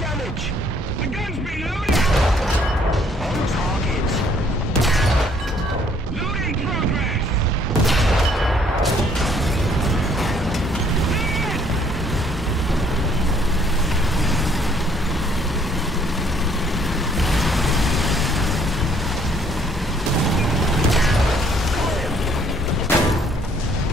damage! The gun's been loaded!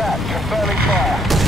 That. Confirming fire.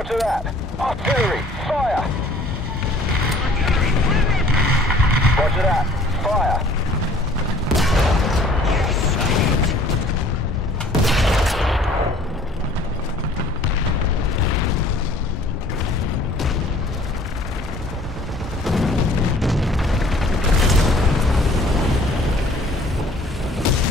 Roger that. Artillery, fire! Roger that. Fire.